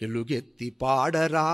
ఎలుగెత్తి పాడరా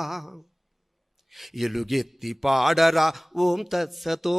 ఎలుగెత్తి పాడరా ఓం తత్సతో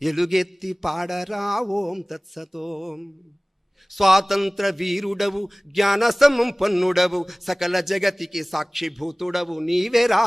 ఎలుగెత్తి పాడరా ఓం తత్సతో స్వాతంత్ర వీరుడవు జ్ఞాన సంపన్నుడవు సకల జగతికి సాక్షిభూతుడవు నీవెరా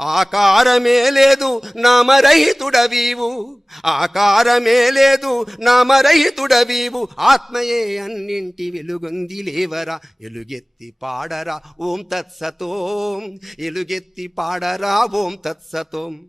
ఆకారమే లేదు నామరహితుడవీవు. ఆకారమే లేదు నామరహితుడవీవు. ఆత్మయే అన్నింటి వెలుగొంది లేవరా. ఎలుగెత్తి పాడరా ఓం తత్సతోం. ఎలుగెత్తి పాడరా ఓం తత్సతోం.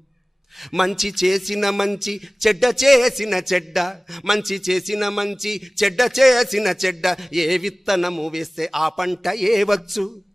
మంచి చేసిన మంచి చెడ్డ చేసిన చెడ్డ. మంచి చేసిన మంచి చెడ్డ చేసిన చెడ్డ. ఏ విత్తనము వేస్తే ఆ పంట ఏవచ్చు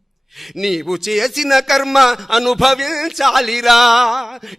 నీవు చేసిన కర్మ అనుభవించాలిరా.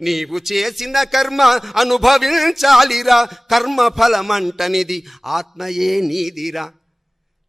నీవు చేసిన కర్మ అనుభవించాలిరా. కర్మ ఫలమంటనిది ఆత్మయే నీదిరా.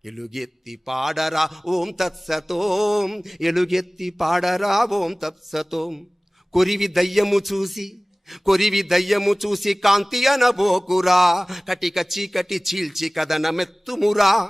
ఎలుగెత్తి పాడరా ఓం తత్సతోం. ఎలుగెత్తి పాడరా ఓం తత్సతోం. కొరివి దయ్యము చూసి కొరివి దయ్యము చూసి కాంతి అనబోకురా. కటిక చీకటి చీల్చి కదనమెత్తుమురా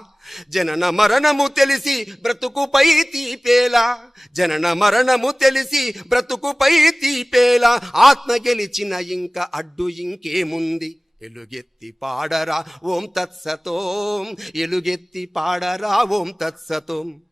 జనన మరణము తెలిసి బ్రతుకుపై తీపేలా. జనన మరణము తెలిసి బ్రతుకుపై తీపేలా. ఆత్మ గెలిచిన ఇంక అడ్డు ఇంకేముంది? ఎలుగెత్తి పాడరా ఓం తత్సతోం. ఎలుగెత్తి పాడరా ఓం తత్సతోం.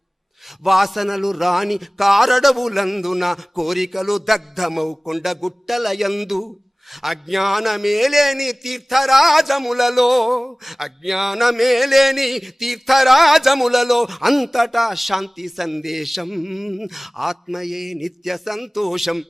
వాసనలు రాని కారడవులందున కోరికలు దగ్ధమౌ కొండ గుట్టలయందు. అజ్ఞానమేలేని తీర్థరాజములలో అజ్ఞానమేలేని తీర్థరాజములలో అంతటా శాంతి సందేశం ఆత్మయే నిత్య సంతోషం.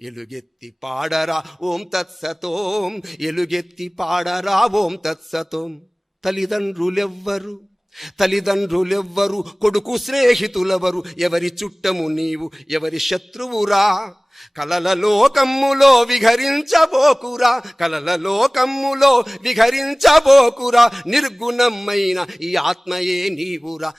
ఎలుగెత్తి పాడరా ఓం తత్సతోం. ఎలుగెత్తి పాడరా ఓం తత్సతోం. తల్లిదండ్రులెవ్వరు తల్లిదండ్రులెవ్వరు కొడుకు స్నేహితులెవరు? ఎవరి చుట్టము నీవు ఎవరి శత్రువురా? కలలలో లోకమ్ములో విహరించబోకురా కలలలో లోకమ్ములో విహరించబోకురా నిర్గుణమైన ఈ ఆత్మయే నీవురా.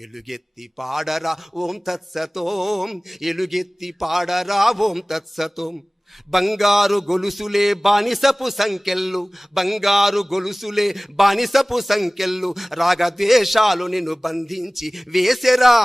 ఎలుగెత్తి పాడరా ఓం తత్సతోం ఎలుగెత్తి పాడరా ఓం తత్సతోం. బంగారు గొలుసులే బానిసపు సంకెళ్ళు బంగారు గొలుసులే బానిసపు సంకెళ్ళు. రాగద్వేషాలు నిన్ను బంధించి వేసెరా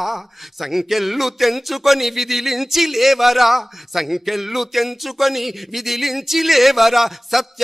సంకెళ్ళు తెంచుకొని విదిలించి లేవరా సంకెళ్ళు తెంచుకొని విదిలించి లేవరా సత్య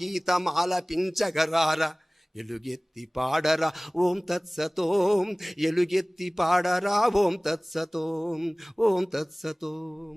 గీతమాలపించగరారా ఎలుగెత్తి పాడరా ఓం తత్సతోం. ఎలుగెత్తి పాడరా ఓం తత్సతోం. ఓం తత్సతోం.